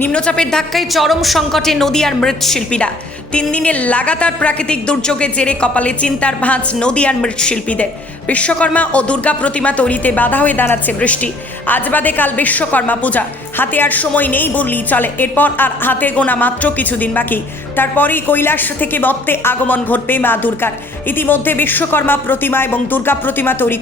নিম্নচাপের ধাক্কায় চরম সংকটে নদী আর মৃৎশিল্পীরা। তিন দিনের লাগাতার প্রাকৃতিক দুর্যোগের জেরে কপালে চিন্তার ভাঁজ নদী আর মৃৎশিল্পীদের। বিশ্বকর্মা ও দুর্গা প্রতিমা তৈরিতে বাধা হয়ে দাঁড়াচ্ছে বৃষ্টি। আজ বাদে কাল বিশ্বকর্মা পূজা। হাতে আর সময় নেই বললেই চলে। এরপর আর হাতে গোনা মাত্র কিছুদিন বাকি। তারপরেই কৈলাস থেকে মত্তে আগমন ঘটবে মা দুর্গার। ইতিমধ্যে বিশ্বকর্মা প্রতিমা এবং দুর্গা প্রতিমা তৈরি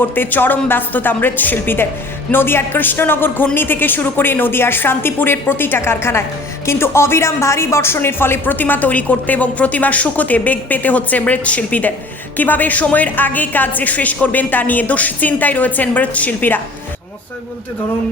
করতে চরম ব্যস্ততা মৃৎশিল্পীদের। নদিয়ার কৃষ্ণনগর ঘূর্ণি থেকে শুরু করে নদিয়ার শান্তিপুরের প্রতিটা কারখানায়। কিন্তু অবিরাম ভারী বর্ষণের ফলে প্রতিমা তৈরি করতে এবং প্রতিমা শুকোতে বেগ পেতে হচ্ছে মৃৎশিল্পীদের। কীভাবে সময়ের আগে কাজ শেষ করবেন তা নিয়ে দুশ্চিন্তায় রয়েছেন মৃৎশিল্পীরা। সমস্যায় বলতে ধরুন,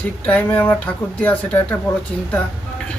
ঠিক টাইমে আমরা ঠাকুর দেওয়া সেটা একটা বড় চিন্তা।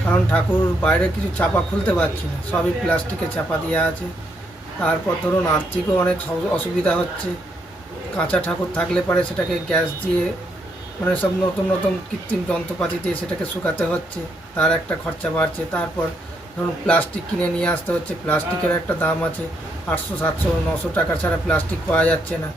কারণ ঠাকুর বাইরে কিছু চাপা খুলতে পারছি না। সবই প্লাস্টিকে চাপা দেওয়া আছে। তারপর ধরুন আর্থিকও অনেক অসুবিধা হচ্ছে। কাঁচা ঠাকুর থাকলে পারে সেটাকে গ্যাস দিয়ে মানে সব নতুন নতুন কৃত্রিম যন্ত্রপাতি দিয়ে সেটাকে শুকাতে হচ্ছে। তার একটা খরচা বাড়ছে। তারপর ধরুন প্লাস্টিক কিনে নিয়ে আসতে হচ্ছে। প্লাস্টিকের একটা দাম আছে। আটশো, সাতশো, নশো টাকা ছাড়া প্লাস্টিক পাওয়া যাচ্ছে না।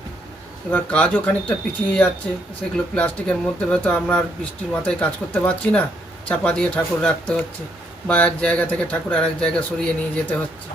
এবার কাজও খানিকটা পিছিয়ে যাচ্ছে। সেগুলো প্লাস্টিকের মধ্যে হয়তো আমরা বৃষ্টির মাথায় কাজ করতে পারছি না। চাপা দিয়ে ঠাকুর রাখতে হচ্ছে বা এক জায়গা থেকে ঠাকুর আর এক জায়গায় সরিয়ে নিয়ে যেতে হচ্ছে।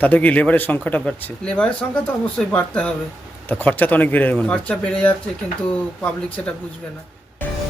তাতে কি লেবারের সংখ্যাটা বাড়ছে? লেবারের সংখ্যা তো অবশ্যই বাড়তে হবে। তা খরচা তো অনেক বেড়ে যাবে মনে হয়। খরচা বেড়ে যাচ্ছে কিন্তু পাবলিক সেটা বুঝবে না।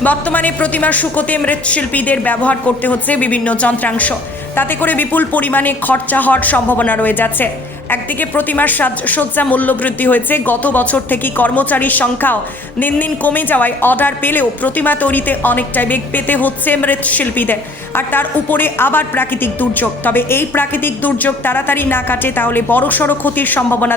বর্তমানে প্রতিমা শুকোতে মৃৎশিল্পীদের ব্যবহার করতে হচ্ছে বিভিন্ন যন্ত্রাংশ। তাতে করে বিপুল পরিমাণে খরচা হওয়ার সম্ভাবনা রয়ে যাচ্ছে। একদিকে প্রতিমার সাজসজ্জা মূল্য বৃদ্ধি হয়েছে, গত বছর থেকে কর্মচারীর সংখ্যাও দিন দিন কমে যাওয়ায় অর্ডার পেলেও প্রতিমা তৈরিতে অনেকটাই বেগ পেতে হচ্ছে মৃৎশিল্পীদের। আর তার উপরে আবার প্রাকৃতিক দুর্যোগ। তবে এই প্রাকৃতিক দুর্যোগ তাড়াতাড়ি না কাটে তাহলে বড়সড় ক্ষতির সম্ভাবনা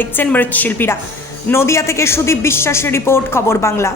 দেখছেন মৃৎশিল্পীরা। নদিয়া থেকে সুদীপ বিশ্বাসের রিপোর্ট, খবর বাংলা।